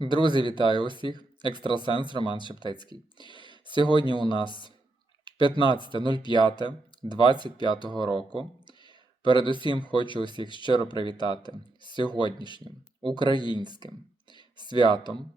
Друзі, вітаю усіх! Екстрасенс Роман Шептецький. Сьогодні у нас 15.05.25 року. Передусім хочу усіх щиро привітати сьогоднішнім українським святом,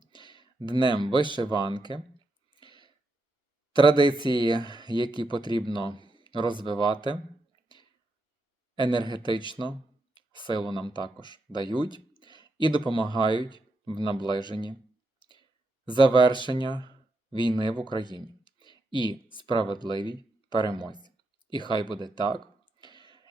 Днем Вишиванки. Традиції, які потрібно розвивати, енергетично силу нам також дають і допомагають в наближенні завершення війни в Україні і справедливій перемозі. І хай буде так.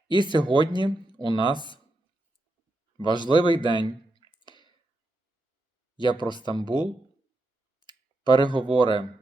І сьогодні у нас важливий день. Я про Стамбул. Переговори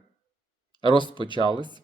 розпочались.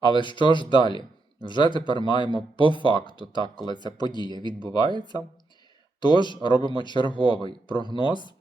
Але що ж далі? Вже тепер маємо по факту, так, коли ця подія відбувається. Тож робимо черговий прогноз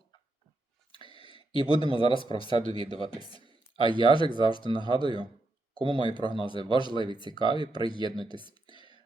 і будемо зараз про все довідуватись. А я ж, як завжди, нагадую, кому мої прогнози важливі, цікаві, приєднуйтесь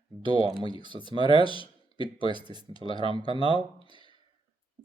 до моїх соцмереж, підписуйтесь на телеграм-канал.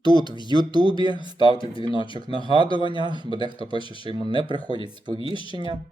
Тут в Ютубі ставте дзвіночок нагадування, бо дехто пише, що йому не приходять сповіщення.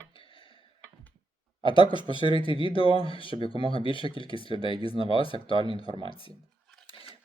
А також поширюйте відео, щоб якомога більша кількість людей дізнавалася актуальної інформації.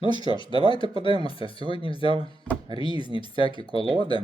Ну що ж, давайте подивимося. Сьогодні взяв різні всякі колоди.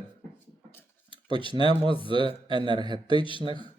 Почнемо з енергетичних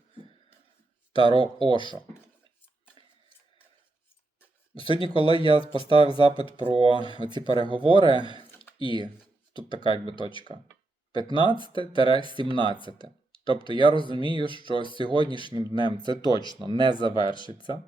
Таро Ошо. Сьогодні, коли я поставив запит про ці переговори, і тут така якби точка 15-17. Тобто я розумію, що сьогоднішнім днем це точно не завершиться.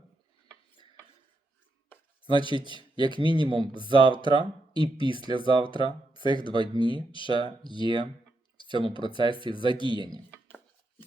Значить, як мінімум, завтра і післязавтра цих два дні ще є в цьому процесі задіяні.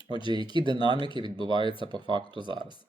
Отже, які динаміки відбуваються по факту зараз?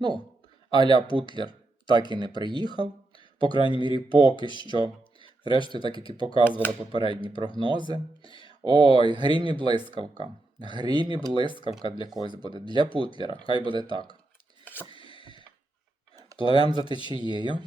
Ну, Аля Путлер так і не приїхав, по крайній мірі, поки що. Зрештою, так як і показували попередні прогнози. Ой, грім і блискавка. Грім і блискавка для когось буде. Для Путлера. Хай буде так. Пливемо за течією.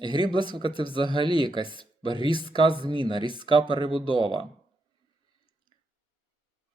І грім блискавка це взагалі якась різка зміна, різка перебудова.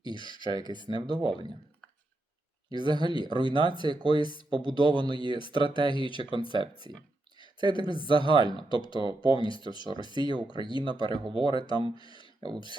І ще якесь невдоволення. І взагалі руйнація якоїсь побудованої стратегії чи концепції. Це я дивлюсь загально, тобто повністю, що Росія, Україна, переговори там,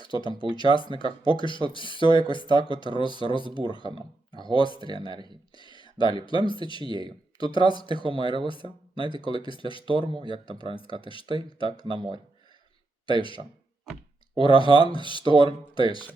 хто там по учасниках, поки що все якось так от роз, розбурхано. Гострі енергії. Далі, плем з течією. Тут раз втихомирилося, знаєте, коли після шторму, як там правильно сказати, штиль, так, на морі. Тиша. Ураган, шторм, тиша.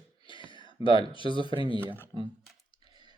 Далі, шизофренія.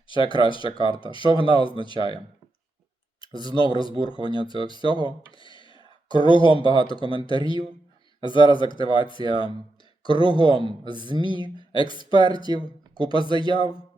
Ще краща карта. Що вона означає? Знов розбурхування цього всього. Кругом багато коментарів. Зараз активація кругом ЗМІ, експертів, купа заяв.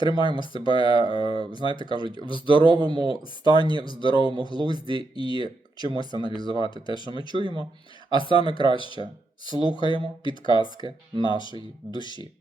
Тримаємо себе, е, знаєте, кажуть, в здоровому стані, в здоровому глузді і чимось аналізувати те, що ми чуємо. А саме краще слухаємо підказки нашої душі.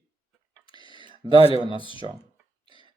Далі у нас що?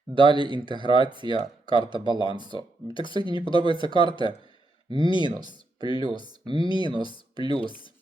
Далі інтеграція карта балансу. Так сьогодні мені подобаються карти мінус, плюс, мінус, плюс.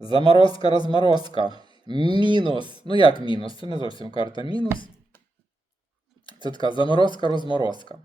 Заморозка, розморозка. Мінус. Ну, як мінус? Це не зовсім карта мінус. Це така заморозка-розморозка.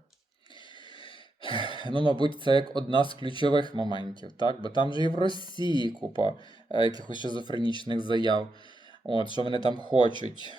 Ну, мабуть, це як одна з ключових моментів, так? Бо там же і в Росії купа е, якихось шизофренічних заяв. От, що вони там хочуть.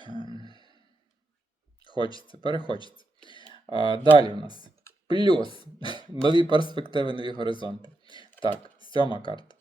Хочеться, перехочеться. А, Далі у нас плюс. Нові перспективи, нові горизонти. Так, сьома карта.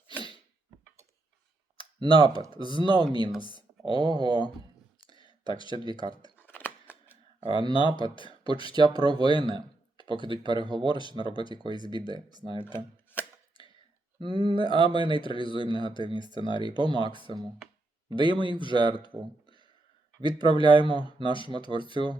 Напад. Знов мінус. Ого. Так, ще дві карти. Напад, почуття провини. Поки йдуть переговори, що наробити якоїсь біди, знаєте. А ми нейтралізуємо негативні сценарії по максимуму. Даємо їх в жертву. Відправляємо нашому творцю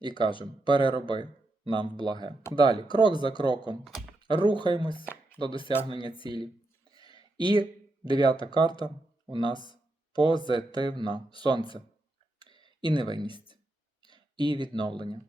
і кажемо: перероби нам в благе. Далі, крок за кроком, рухаємось до досягнення цілі. І дев'ята карта у нас позитивна сонце. І невинність. І відновлення.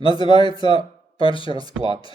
Називається перший розклад.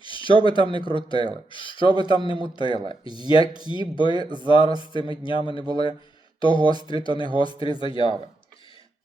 Що би там не крутили, що би там не мутили, які би зараз цими днями не були то гострі, то не гострі заяви,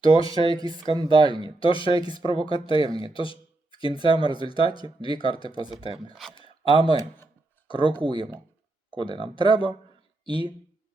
то ще якісь скандальні, то ще якісь провокативні, то ж в кінцевому результаті дві карти позитивних. А ми крокуємо куди нам треба, і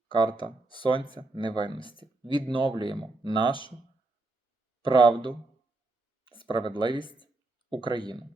карта Сонця невинності. Відновлюємо нашу правду, справедливість, Україну.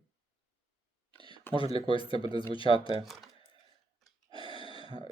Може, для когось це буде звучати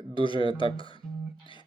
дуже так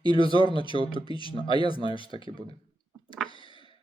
ілюзорно чи утопічно, а я знаю, що так і буде.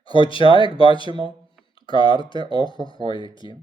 Хоча, як бачимо, карти охо-хо які.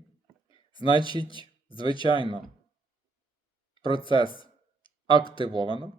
Значить, звичайно, процес активовано.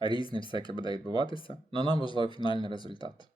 Різне всяке буде відбуватися, але нам важливо фінальний результат.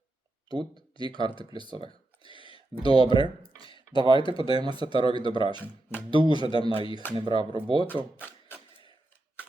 Тут дві карти плюсових. Добре. Давайте подивимося таро відображень. Дуже давно їх не брав роботу.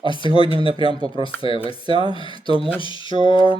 А сьогодні вони прям попросилися, тому що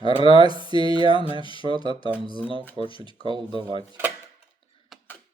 росіяни що-то там знов хочуть колдувати.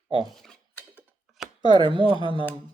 О! Перемога нам.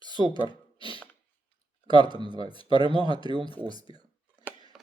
Супер. Карта називається Перемога, тріумф, успіх.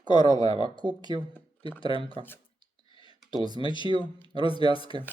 Королева кубків, підтримка. Туз мечів, розв'язки.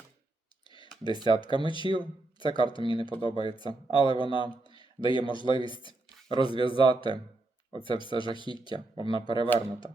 Десятка мечів. Ця карта мені не подобається, але вона дає можливість розв'язати оце все жахіття, бо вона перевернута.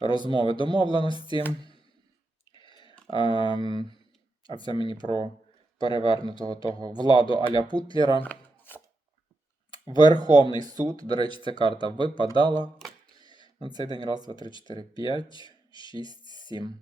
Розмови домовленості. Ем, а це мені про перевернутого того владу Аля Путлера. Верховний суд. До речі, ця карта випадала. На цей день раз, два, три, чотири, п'ять, шість, сім.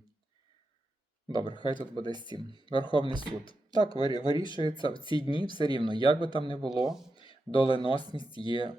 Добре, хай тут буде 7. Верховний суд. Так, вирішується в ці дні все рівно, як би там не було, доленосність є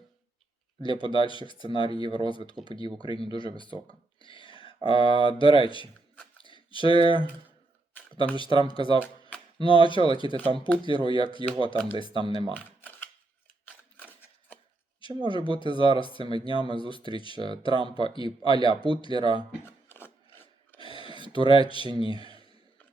для подальших сценаріїв розвитку подій в Україні дуже висока. А, до речі, чи там же ж Трамп казав: ну, а чого летіти там Путлеру, як його там десь там нема? Чи може бути зараз цими днями зустріч е, Трампа і Аля Путлера Туреччині?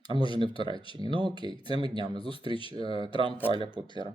А може не в Туреччині. Ну окей, цими днями зустріч е, Трампа Аля Путлера.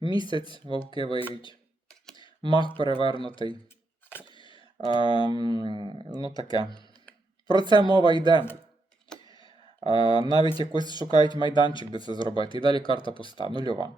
Місяць вовки виють. Мах перевернутий. Ем, ну таке. Про це мова йде. Е, навіть якось шукають майданчик, де це зробити. І далі карта пуста, нульова.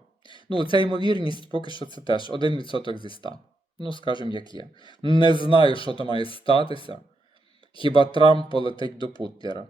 Ну, ця ймовірність поки що це теж 1% зі 100. Ну, скажімо, як є. Не знаю, що то має статися. Хіба Трамп полетить до Путлера?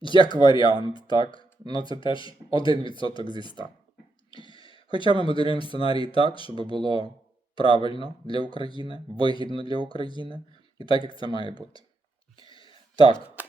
Як варіант, так? Ну це теж 1% зі 100. Хоча ми моделюємо сценарій так, щоб було правильно для України, вигідно для України, і так, як це має бути. Так.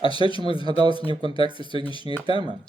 А ще чомусь згадалось мені в контексті сьогоднішньої теми.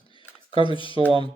Кажуть, що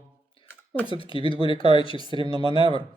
ну, це такий відволікаючий все рівно маневр.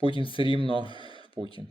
Путін все рівно Путін.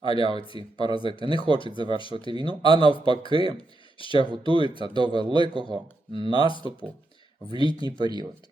Аля оці паразити не хочуть завершувати війну, а навпаки, ще готуються до великого наступу в літній період.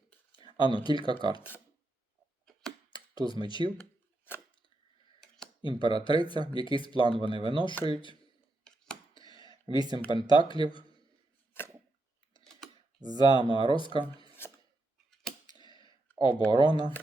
Ану, кілька карт. Туз мечів. Імператриця. Якийсь план вони виношують. Вісім пентаклів. Заморозка. Оборона.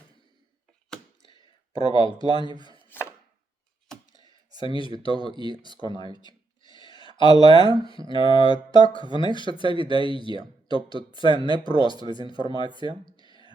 Провал планів. Самі ж від того і сконають. Але е, так, в них ще це в ідеї є. Тобто, це не просто дезінформація.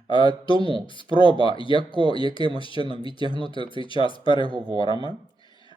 Е, тому спроба яко, якимось чином відтягнути цей час переговорами,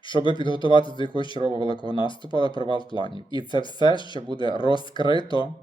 щоб підготувати до якогось чергового великого наступу, але провал планів. І це все ще буде розкрито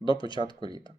до початку літа.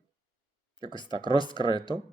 Якось так, розкрито.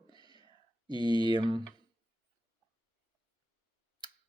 І.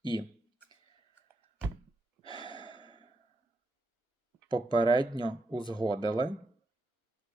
І. Попередньо узгодили.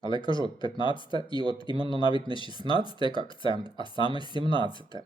Але я кажу, 15 і от іменно навіть не 16 як акцент, а саме 17.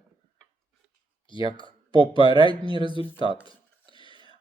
Як попередній результат.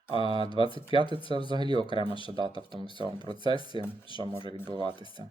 А 25 це взагалі окрема ще дата в тому всьому процесі, що може відбуватися.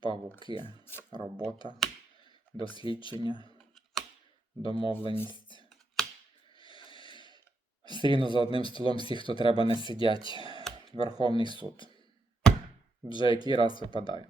Павуки, робота, дослідження, домовленість. Все рівно за одним столом всі, хто треба, не сидять. Верховний суд. Вже який раз випадає.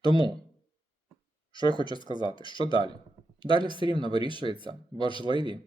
Тому, що я хочу сказати, що далі? Далі все рівно вирішуються важливі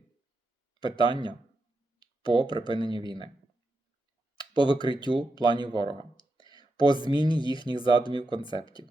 питання по припиненню війни, по викриттю планів ворога, по зміні їхніх задумів концептів,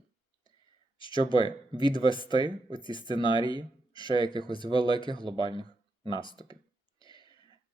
щоб відвести оці сценарії ще якихось великих глобальних наступів.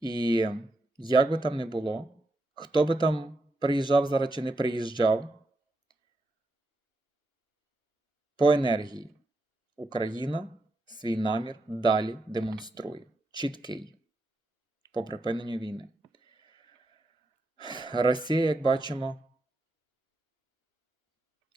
І як би там не було, хто би там приїжджав зараз чи не приїжджав, по енергії Україна свій намір далі демонструє. Чіткий по припиненню війни. Росія, як бачимо,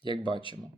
як бачимо.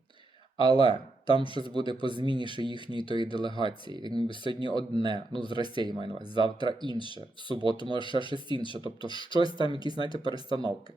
Але там щось буде по зміні ще їхньої тої делегації. Якби сьогодні одне, ну з Росії маю на увазі, завтра інше, в суботу може ще щось інше. Тобто щось там, якісь, знаєте, перестановки.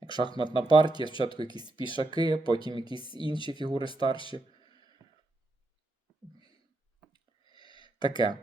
Як шахматна партія, спочатку якісь пішаки, потім якісь інші фігури старші. Таке.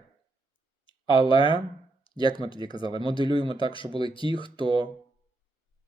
Але, як ми тоді казали, моделюємо так, щоб були ті, хто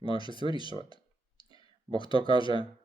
може щось вирішувати. Бо хто каже,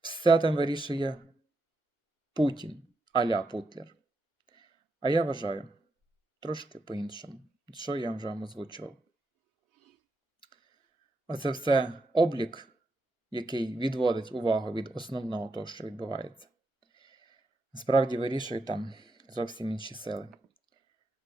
все там вирішує Путін, аля Путлер. А я вважаю трошки по-іншому. Що я вже вам озвучував? Оце все облік, який відводить увагу від основного того, що відбувається. Насправді вирішують там зовсім інші сили.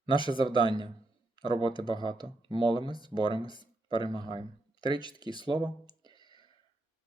Наше завдання роботи багато. Молимось, боремось, перемагаємо. Три чіткі слова.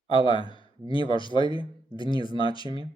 Але дні важливі, дні значимі.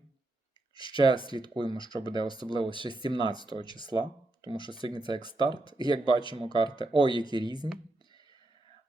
Ще слідкуємо, що буде особливо ще 17 числа, тому що сьогодні це як старт, і як бачимо, карти ой, які різні.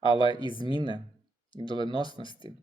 Але і зміни, і доленосності,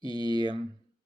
і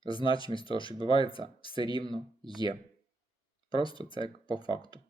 значимість того, що відбувається, все рівно є. Просто це як по факту.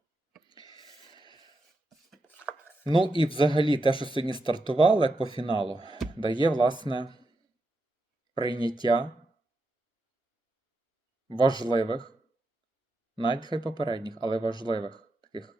Ну і взагалі те, що сьогодні стартувало, по фіналу, дає, власне, прийняття важливих, навіть хай попередніх, але важливих таких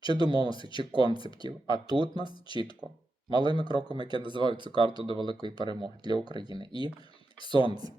чи домовленостей, чи концептів. А тут нас чітко, малими кроками, як я називаю цю карту до великої перемоги для України. І сонце.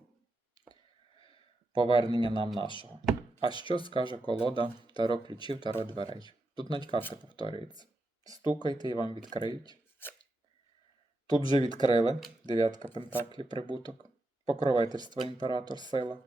Повернення нам нашого. А що скаже колода Таро ключів Таро дверей? Тут навіть карта повторюється. Стукайте і вам відкриють. Тут вже відкрили дев'ятка пентаклі, прибуток, покровительство імператор, сила.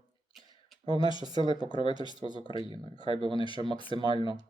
Головне, що сила і покровительство з Україною. Хай би вони ще максимально.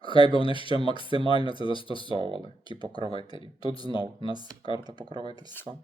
Хай би вони ще максимально це застосовували, ті покровителі. Тут знов у нас карта покровительства.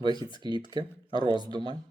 Вихід з клітки, роздуми.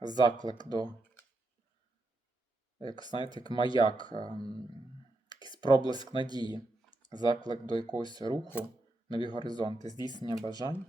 Заклик до, як знаєте, як маяк, ем, якийсь проблиск надії, заклик до якогось руху, нові горизонти, здійснення бажань.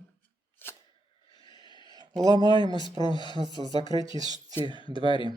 Ламаємось про закриті ці двері.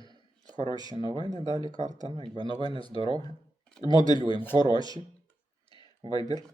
Хороші новини. Далі карта. Ну, якби новини з дороги. Моделюємо хороші. Вибір.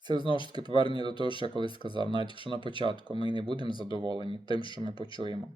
Це знову ж таки повернення до того, що я колись сказав. Навіть якщо на початку ми не будемо задоволені тим, що ми почуємо.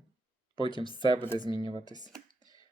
Потім все буде змінюватись.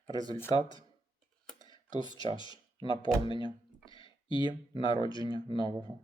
Результат туз чаш, наповнення і народження нового.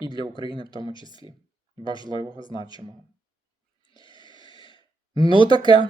І для України в тому числі. Важливого, значимого. Ну, таке.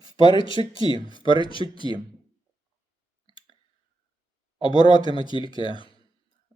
В передчутті, в передчутті. Обороти ми тільки,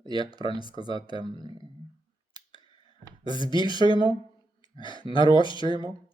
як правильно сказати, збільшуємо, нарощуємо.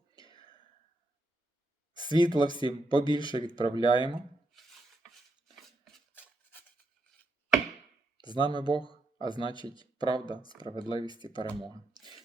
Світло всім побільше відправляємо. З нами Бог, а значить, правда, справедливість і перемога.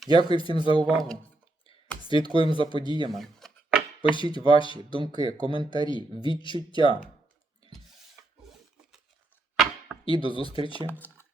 Дякую всім за увагу. Слідкуємо за подіями. Пишіть ваші думки, коментарі, відчуття. І до зустрічі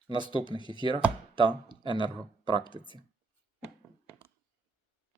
в наступних ефірах та енергопрактиці.